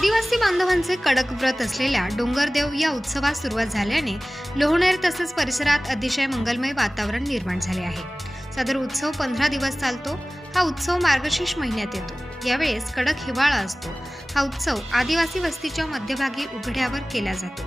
आदिवासी बांधवांचे कडक व्रत असलेल्या डोंगरदेव या उत्सवास सुरुवात झाल्याने लोहनेर तसेच परिसरात अतिशय मंगलमय वातावरण निर्माण झाले आहे. सदर उत्सव पंधरा दिवस चालतो. हा उत्सव मार्गशीर्ष महिन्यात येतो. यावेळेस कडक हिवाळा असतो. हा उत्सव आदिवासी वस्तीच्या मध्यभागी उघड्यावर केला जातो.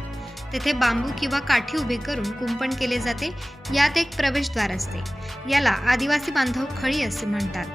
तेथे बांबू किंवा काठी उभे करून कुंपण केले जाते. यात एक प्रवेशद्वार असते. याला आदिवासी बांधव खळी असे म्हणतात.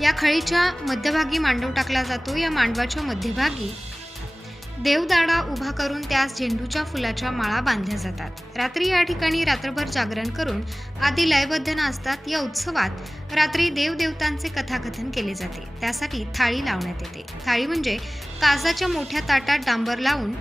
या खळीच्या मध्यभागी मांडव टाकला जातो या मांडवाच्या मध्यभागी. देवदाडा उभा करून त्यास झेंडूच्या फुलाच्या माळा बांधल्या जातात. रात्री या ठिकाणी रात्रभर जागरण करून आदी लयबद्ध नाचतात. या उत्सवात रात्री देवदेवतांचे कथाकथन केले जाते. त्यासाठी थाळी लावण्यात येते. थाळी म्हणजे काजाच्या मोठ्या ताटात डांबर लावून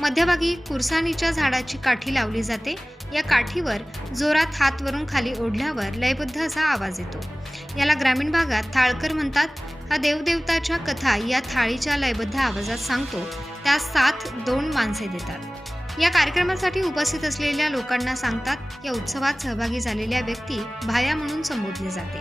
मध्यभागी कुरसानीच्या झाडाची काठी लावली जाते. या काठीवर जोरात हात वरून खाली ओढल्यावर लयबद्ध असा आवाज येतो. याला ग्रामीण भागात थाळकर म्हणतात. हा देवदेवताच्या कथा या थाळीच्या लयबद्ध आवाजात सांगतो. त्या साथ दोन माणसे देतात. या कार्यक्रमासाठी उपस्थित असलेल्या लोकांना सांगतात या उत्सवात सहभागी झालेल्या व्यक्ती भाया म्हणून संबोधले जाते.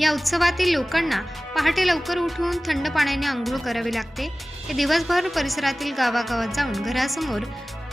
या उत्सवातील लोकांना पहाटे लवकर उठून थंड पाण्याने आंघोळ करावी लागते. हे दिवसभर परिसरातील गावागावात जाऊन घरासमोर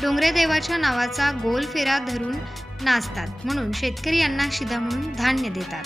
डोंगरे देवाच्या नावाचा गोल फेरा धरून नाचतात म्हणून शेतकरी यांना शिधा म्हणून धान्य देतात.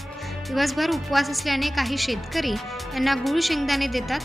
दिवसभर उपवास असल्याने काही शेतकरी यांना गुळ शेंगदाणे देतात.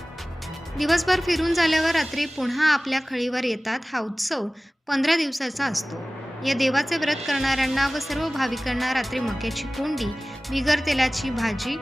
दिवसभर फिरून झाल्यावर रात्री पुन्हा आपल्या खळीवर येतात. हा उत्सव पंधरा दिवसाचा असतो. या देवाचे व्रत करणाऱ्यांना व सर्व भाविकांना रात्री मक्याची कोंडी बिगर तेलाची भाजी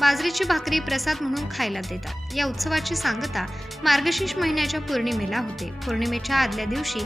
बाजरीची भाकरी प्रसाद म्हणून खायला देतात. या उत्सवाची सांगता मार्गशीर्ष महिन्याच्या पौर्णिमेला होते. पौर्णिमेच्या आदल्या दिवशी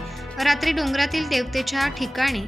रात्री डोंगरातील देवतेच्या ठिकाणी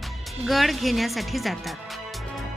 गड घेण्यासाठी जातात.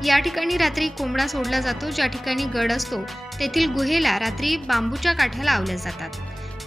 या ठिकाणी रात्री कोंबडा सोडला जातो ज्या ठिकाणी गड असतो तेथील गुहेला रात्री बांबूच्या काठ्या लावल्या जातात.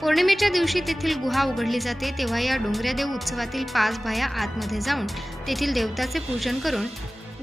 पौर्णिमेच्या दिवशी तेथील गुहा उघडली जाते तेव्हा या डोंगऱ्यादेव उत्सवातील पाच बाया आतमध्ये जाऊन तेथील देवताचे पूजन करून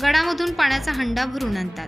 गडामधून पाण्याचा हंडा भरून आणतात.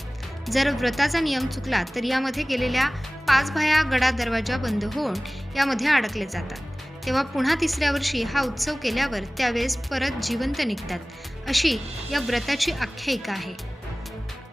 जर व्रताचा नियम चुकला तर यामध्ये गेलेल्या पाच भाया गडा दरवाजा बंद होऊन यामध्ये अडकले जातात. तेव्हा पुन्हा तिसऱ्या वर्षी हा उत्सव केल्यावर त्यावेळेस परत जिवंत निघतात. अशी या व्रताची आख्यायिका आहे.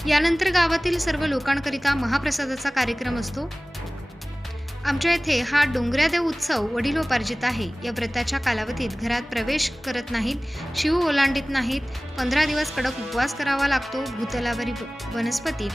यानंतर गावातील सर्व लोकांकरिता महाप्रसादाचा कार्यक्रम असतो. आमच्या येथे हा डोंगऱ्यादेव उत्सव वडिलोपार्जित आहे. या व्रताच्या कालावधीत घरात प्रवेश करत नाहीत शिव ओलांडित नाहीत पंधरा दिवस कडक उपवास करावा लागतो. भूतलावरी वनस्पती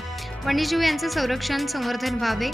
वन्यजीव यांचे संरक्षण संवर्धन व्हावे.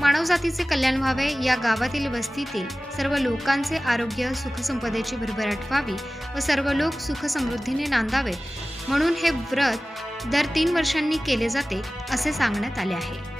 मानवजातीचे कल्याण व्हावे. या गावातील वस्तीतील सर्व लोकांचे आरोग्य सुखसंपदेची भरभराट व्हावी व सर्व लोक सुखसमृद्धीने नांदावेत म्हणून हे व्रत दर तीन वर्षांनी केले जाते असे सांगण्यात आले आहे.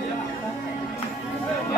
Yeah.